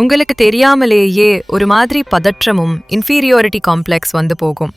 உங்களுக்கு தெரியாமலேயே ஒரு மாதிரி பதற்றமும் இன்ஃபீரியாரிட்டி காம்ப்ளெக்ஸ் வந்து போகும்.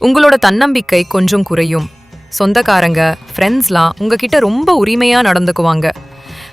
உங்களோட தன்னம்பிக்கை கொஞ்சம் குறையும். சொந்தக்காரங்க ஃப்ரெண்ட்ஸ்லாம் உங்ககிட்ட ரொம்ப உரிமையாக நடந்துக்குவாங்க.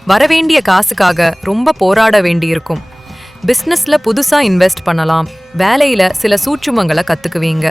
வரவேண்டிய காசுக்காக ரொம்ப போராட வேண்டியிருக்கும். பிஸ்னஸில் புதுசாக இன்வெஸ்ட் பண்ணலாம். வேலையில் சில சூட்சுமங்களை கற்றுக்குவீங்க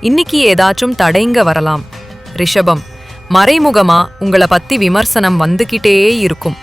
இன்னைக்கு ஏதாச்சும் தடைங்க வரலாம். ரிஷபம் மறைமுகமாக உங்களை பற்றி விமர்சனம் வந்துக்கிட்டே இருக்கும்.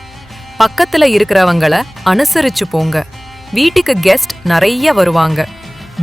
பக்கத்துல இருக்கிறவங்கள அனுசரிச்சு போங்க. வீட்டுக்கு கெஸ்ட் நிறைய வருவாங்க.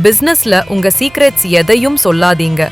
பிசினஸ்ல உங்க சீக்ரெட்ஸ் எதையும் சொல்லாதீங்க.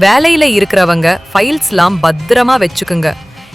வேலையில இருக்கிறவங்க ஃபைல்ஸ்லாம் பத்திரமா வச்சுக்குங்க.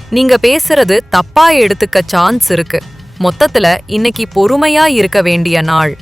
நீங்க பேசுறது தப்பா எடுத்துக்க சான்ஸ் இருக்கு. மொத்தத்துல இன்னைக்கு பொறுமையா இருக்க வேண்டிய நாள்.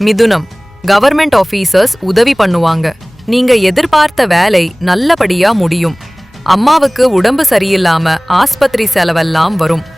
மிதுனம் கவர்மெண்ட் ஆபீசர்ஸ் உதவி பண்ணுவாங்க. நீங்க எதிர்பார்த்த வேலை நல்லபடியா முடியும். அம்மாவுக்கு உடம்பு சரியில்லாம ஆஸ்பத்திரி செலவெல்லாம் வரும்.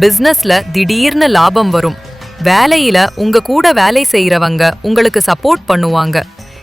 பிஸ்னஸில் திடீர்னு லாபம் வரும். வேலையில உங்க கூட வேலை செய்யறவங்க உங்களுக்கு சப்போர்ட் பண்ணுவாங்க.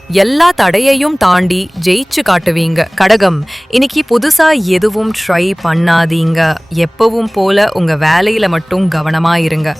எல்லா தடையையும் தாண்டி ஜெயிச்சு காட்டுவீங்க. கடகம் இன்னைக்கு புதுசா எதுவும் ட்ரை பண்ணாதீங்க. எப்பவும் போல உங்க வேலையில மட்டும் கவனமா இருங்க.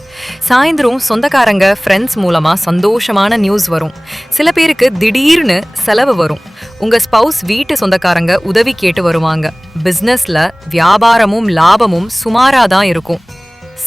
சாயந்தரம் சொந்தக்காரங்க ஃப்ரெண்ட்ஸ் மூலமா சந்தோஷமான நியூஸ் வரும். சில பேருக்கு திடீர்னு செலவு வரும். உங்க ஸ்பவுஸ் வீட்டு சொந்தக்காரங்க உதவி கேட்டு வருவாங்க. பிஸ்னஸில் வியாபாரமும் லாபமும் சுமாரா தான் இருக்கும்.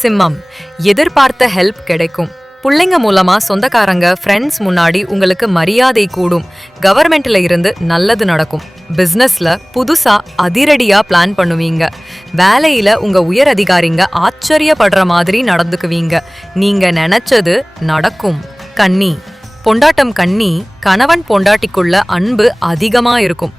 சிம்மம். எதிர்பார்த்த ஹெல்ப் கிடைக்கும். பிள்ளைங்க மூலமா சொந்தக்காரங்க ஃப்ரெண்ட்ஸ் முன்னாடி உங்களுக்கு மரியாதை கூடும். கவர்மெண்ட்ல இருந்து நல்லது நடக்கும். பிஸ்னஸ்ல புதுசா அதிரடியா பிளான் பண்ணுவீங்க. வேலையில உங்க உயர் அதிகாரிங்க ஆச்சரியப்படுற மாதிரி நடந்துக்குவீங்க. நீங்க நினைச்சது நடக்கும். கன்னி. பொண்டாட்டம் கண்ணி கணவன் பொண்டாட்டிக்குள்ள அன்பு அதிகமா இருக்கும்.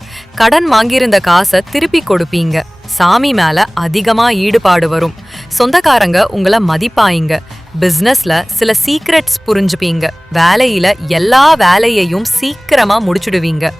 கடன் வாங்கியிருந்த காசை திருப்பி கொடுப்பீங்க. சாமி மேல அதிகமா ஈடுபாடு வரும். சொந்தக்காரங்க உங்களை மதிப்பாயிங்க. பிஸ்னஸ்ல சில சீக்ரெட்ஸ் புரிஞ்சுப்பீங்க. வேலையில எல்லா வேலையையும் சீக்கிரமா முடிச்சுடுவீங்க.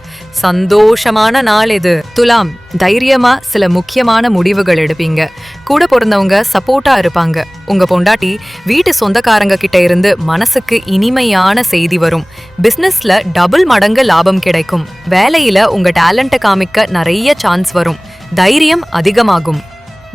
சந்தோஷமான நாள் இது. துலாம் தைரியமா சில முக்கியமான முடிவுகள் எடுப்பீங்க. கூட பிறந்தவங்க சப்போர்ட்டா இருப்பாங்க. உங்க பொண்டாட்டி வீட்டு சொந்தக்காரங்க கிட்ட இருந்து மனசுக்கு இனிமையான செய்தி வரும். பிசினஸ்ல டபுள் மடங்கு லாபம் கிடைக்கும். வேலையில உங்க டேலண்ட்டை காமிக்க நிறைய சான்ஸ் வரும். தைரியம் அதிகமாகும்.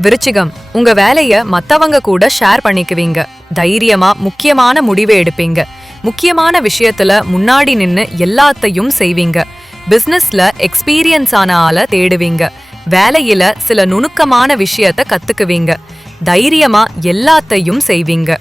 விருச்சிகம் உங்க வேலைய மத்தவங்க கூட ஷேர் பண்ணிக்குவீங்க. தைரியமா முக்கியமான முடிவை எடுப்பீங்க. முக்கியமான விஷயத்துல முன்னாடி நின்னு எல்லாத்தையும் செய்வீங்க. பிசினஸ்ல எக்ஸ்பீரியன்ஸ் ஆன ஆளை தேடுவீங்க. வேலையில சில நுணுக்கமான விஷயத்த கத்துக்குவீங்க. தைரியமா எல்லாத்தையும் செய்வீங்க.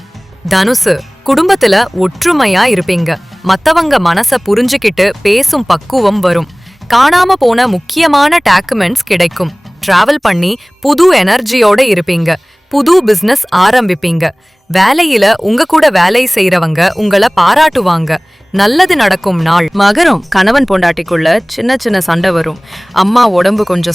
தனுசு குடும்பத்துல ஒற்றுமையா இருப்பீங்க. மத்தவங்க மனச புரிஞ்சுக்கிட்டு பேசும் பக்குவம் வரும். காணாம போன முக்கியமான டாக்குமெண்ட்ஸ் கிடைக்கும். டிராவல் பண்ணி புது எனர்ஜியோட இருப்பீங்க. புது பிசினஸ் ஆரம்பிப்பீங்க. வேலையில உங்க கூட வேலை செய்யறவங்க உங்களை பாராட்டுவாங்க. நல்லது நடக்கும் நாள். மகரம் கணவன் பொண்டாட்டிக்குள்ள சின்ன சின்ன சண்டை வரும். அம்மா உடம்பு கொஞ்சம்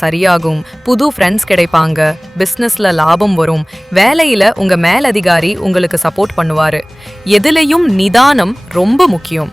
சரியாகும். புது ஃப்ரெண்ட்ஸ் கிடைப்பாங்க. பிஸ்னஸ்ல லாபம் வரும். வேலையில உங்க மேலதிகாரி உங்களுக்கு சப்போர்ட் பண்ணுவாரு. எதுலையும் நிதானம் ரொம்ப முக்கியம்.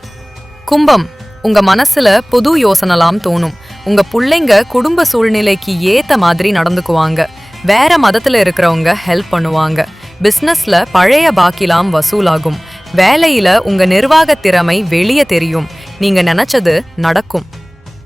கும்பம் உங்க மனசுல புது யோசனலாம் தோணும். உங்க பிள்ளைங்க குடும்ப சூழ்நிலைக்கு ஏத்த மாதிரி நடந்துக்குவாங்க. வேற மதத்துல இருக்கிறவங்க ஹெல்ப் பண்ணுவாங்க. பிசினஸ்ல பழைய பாக்கிலாம் வசூலாகும். வேலையில உங்க நிர்வாக திறமை வெளியே தெரியும். நீங்க நினைச்சது நடக்கும்.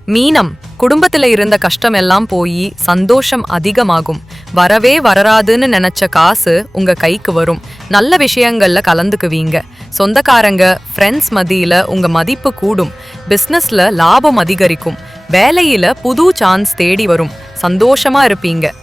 மீனம் குடும்பத்துல இருந்த கஷ்டம் எல்லாம் போய் சந்தோஷம் அதிகமாகும். வரவே வராதுன்னு நினைச்ச காசு உங்க கைக்கு வரும். நல்ல விஷயங்கள்ல கலந்துக்குவீங்க. சொந்தக்காரங்க ஃப்ரெண்ட்ஸ் மதியில உங்க மதிப்பு கூடும். பிசினஸ்ல லாபம் அதிகரிக்கும். வேலையில புது சான்ஸ் தேடி வரும். சந்தோஷமா இருப்பீங்க.